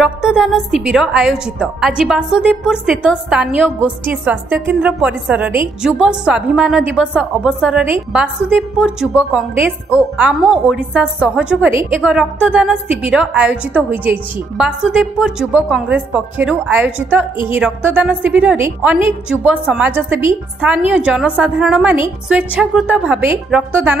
ରକ୍ତଦାନ ଶିବିର ଆୟୋଜିତ। ଆଜି ବାସୁଦେବପୁର ସ୍ଥିତ ସ୍ଥାନୀୟ ଗୋଷ୍ଠୀ ସ୍ୱାସ୍ଥ୍ୟ କେନ୍ଦ୍ର ପରିସରରେ ଯୁବ ସ୍ୱାଭିମାନ ଦିବସ ଅବସରରେ ବାସୁଦେବପୁର ଯୁବ କଂଗ୍ରେସ ଓ ଆମ ଓଡ଼ିଶା ସହଯୋଗରେ ଏକ ରକ୍ତଦାନ ଶିବିର ଆୟୋଜିତ ହୋଇଯାଇଛି। ବାସୁଦେବପୁର ଯୁବ କଂଗ୍ରେସ ପକ୍ଷରୁ ଆୟୋଜିତ ଏହି ରକ୍ତଦାନ ଶିବିରରେ ଅନେକ ଯୁବ ସମାଜସେବୀ ସ୍ଥାନୀୟ ଜନସାଧାରଣମାନେ ସ୍ୱେଚ୍ଛାକୃତ ଭାବେ ରକ୍ତଦାନ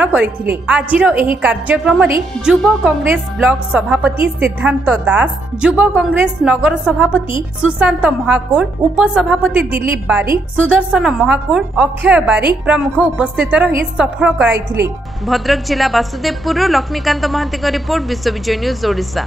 କରିଥିଲେ। ଆଜିର ଏହି କାର୍ଯ୍ୟକ୍ରମରେ ଯୁବ କଂଗ୍ରେସ ବ୍ଲକ ସଭାପତି ସିଦ୍ଧାନ୍ତ ଦାସ ଯୁବ କଂଗ୍ରେସ ନଗର ସଭାପତି ସୁଶାନ୍ତ ମହାକୁଡ଼ ଉପସଭାପତି ଦିଲ୍ଲୀପ ବାରିକ ସୁଦର୍ଶନ ମହାକୁଡ଼ ଅକ୍ଷୟ ବାରିକ ପ୍ରମୁଖ ଉପସ୍ଥିତ ରହି ସଫଳ କରାଇଥିଲେ। ଭଦ୍ରକ ଜିଲ୍ଲା ବାସୁଦେବପୁରରୁ ଲକ୍ଷ୍ମୀକାନ୍ତ ମହାନ୍ତିଙ୍କ ରିପୋର୍ଟ ବିଶ୍ୱବିଜୟ ନ୍ୟୁଜ ଓଡ଼ିଶା।